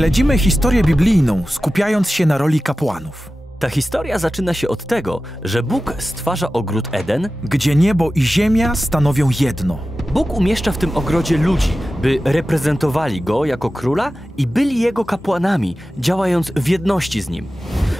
Śledzimy historię biblijną, skupiając się na roli kapłanów, Ta historia zaczyna się od tego, że Bóg stwarza ogród Eden. gdzie niebo i ziemia stanowią jedno. Bóg umieszcza w tym ogrodzie ludzi, by reprezentowali go jako króla i byli jego kapłanami, działając w jedności z nim.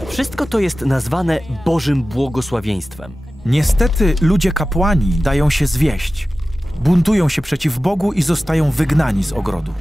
Wszystko to jest nazwane Bożym błogosławieństwem. Niestety ludzie kapłani dają się zwieść. Buntują się przeciw Bogu i zostają wygnani z ogrodu.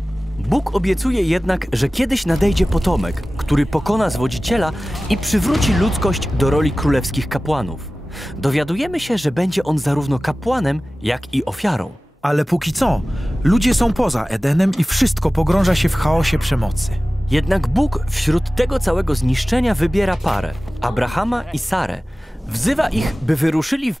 Bóg obiecuje jednak, że kiedyś nadejdzie potomek, który pokona zwodziciela i przywróci ludzkość do roli królewskich kapłanów. Dowiadujemy się, że będzie on zarówno kapłanem, jak i ofiarą. Ale póki co, ludzie są poza Edenem i wszystko pogrąża się w chaosie przemocy. Jednak Bóg wśród tego całego zniszczenia wybiera parę Abrahama i Sarę. Wzywa ich, by wyruszyli w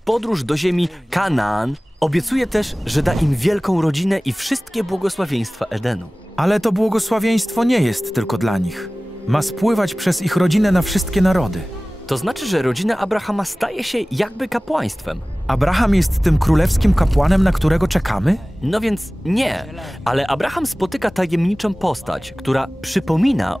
podróż do ziemi Kanaan. Obiecuje też, że da im wielką rodzinę i wszystkie błogosławieństwa Edenu. Ale to błogosławieństwo nie jest tylko dla nich. Ma spływać przez ich rodzinę na wszystkie narody. To znaczy, że rodzina Abrahama staje się jakby kapłaństwem. Abraham jest tym królewskim kapłanem, na którego czekamy? No więc nie, ale Abraham spotyka tajemniczą postać, która przypomina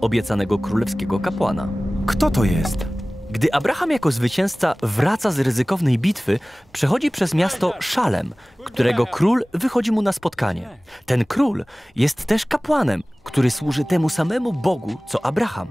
obiecanego królewskiego kapłana. Kto to jest? Gdy Abraham jako zwycięzca wraca z ryzykownej bitwy, przechodzi przez miasto Szalem, którego król wychodzi mu na spotkanie. Ten król jest też kapłanem, który służy temu samemu Bogu, co Abraham.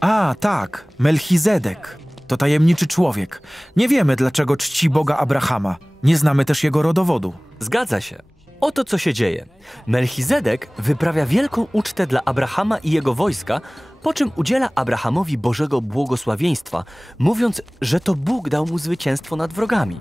A, tak, Melchizedek. To tajemniczy człowiek. Nie wiemy, dlaczego czci Boga Abrahama. Nie znamy też jego rodowodu. Zgadza się. Oto co się dzieje. Melchizedek wyprawia wielką ucztę dla Abrahama i jego wojska, po czym udziela Abrahamowi Bożego błogosławieństwa, mówiąc, że to Bóg dał mu zwycięstwo nad wrogami.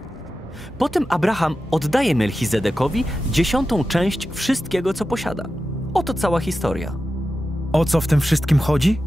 Potem Abraham oddaje Melchizedekowi dziesiątą część wszystkiego, co posiada. Oto cała historia. O co w tym wszystkim chodzi?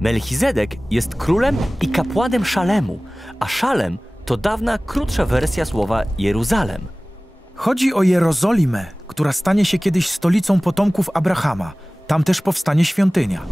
Melchizedek jest królem i kapłanem Szalemu, a Szalem to dawna, krótsza wersja słowa Jeruzalem. Chodzi o Jerozolimę, która stanie się kiedyś stolicą potomków Abrahama. Tam też powstanie świątynia.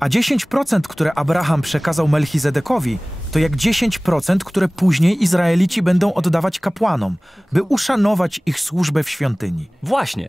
A 10%, które Abraham przekazał Melchizedekowi, to jak 10%, które później Izraelici będą oddawać kapłanom, by uszanować ich służbę w świątyni. Właśnie.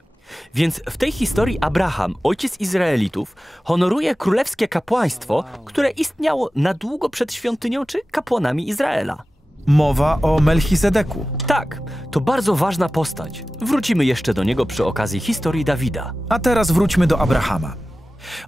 Więc w tej historii Abraham, ojciec Izraelitów, honoruje królewskie kapłaństwo, które istniało na długo przed świątynią czy kapłanami Izraela. Mowa o Melchizedeku. Tak, to bardzo ważna postać. Wrócimy jeszcze do niego przy okazji historii Dawida. A teraz wróćmy do Abrahama.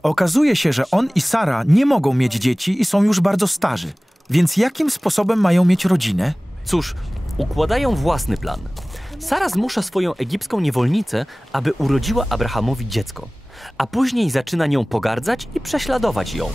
Okazuje się, że on i Sara nie mogą mieć dzieci i są już bardzo starzy. Więc jakim sposobem mają mieć rodzinę? Cóż, układają własny plan. Sara zmusza swoją egipską niewolnicę, aby urodziła Abrahamowi dziecko, a później zaczyna nią pogardzać i prześladować ją.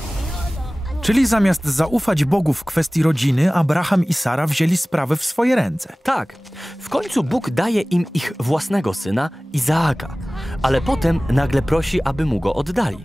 Czyli zamiast zaufać Bogu w kwestii rodziny, Abraham i Sara wzięli sprawę w swoje ręce. Tak, w końcu Bóg daje im ich własnego syna, Izaaka, ale potem nagle prosi, aby mu go oddali.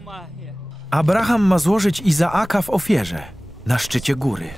Abraham ma złożyć Izaaka w ofierze na szczycie góry.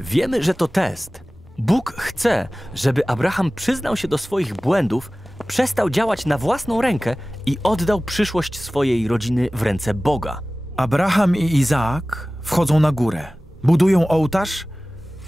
Wiemy, że to test. Bóg chce, żeby Abraham przyznał się do swoich błędów, przestał działać na własną rękę i oddał przyszłość swojej rodziny w ręce Boga. Abraham i Izaak wchodzą na górę, budują ołtarz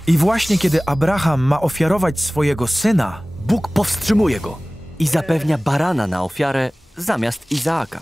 i właśnie kiedy Abraham ma ofiarować swojego syna, Bóg powstrzymuje go i zapewnia barana na ofiarę zamiast Izaaka.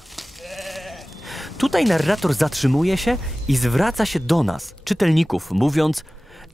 Tutaj narrator zatrzymuje się i zwraca się do nas, czytelników, mówiąc: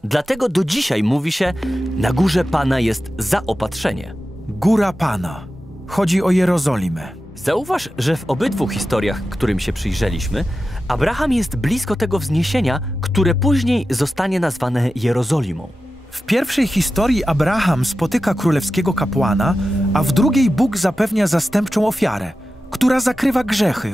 Dlatego do dzisiaj mówi się, na górze Pana jest zaopatrzenie. góra Pana. Chodzi o Jerozolimę. Zauważ, że w obydwu historiach, którym się przyjrzeliśmy, Abraham jest blisko tego wzniesienia, które później zostanie nazwane Jerozolimą. W pierwszej historii Abraham spotyka królewskiego kapłana, a w drugiej Bóg zapewnia zastępczą ofiarę, która zakrywa grzechy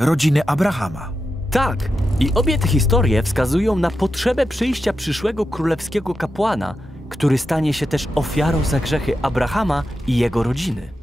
rodziny Abrahama. Tak, i obie te historie wskazują na potrzebę przyjścia przyszłego królewskiego kapłana, który stanie się też ofiarą za grzechy Abrahama i jego rodziny.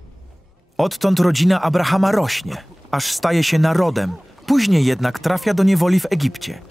Odtąd rodzina Abrahama rośnie, aż staje się narodem, później jednak trafia do niewoli w Egipcie.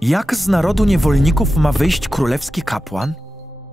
Jak z narodu niewolników ma wyjść królewski kapłan?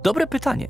Dobre pytanie.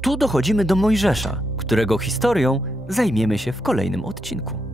Tu dochodzimy do Mojżesza, którego historią zajmiemy się w kolejnym odcinku.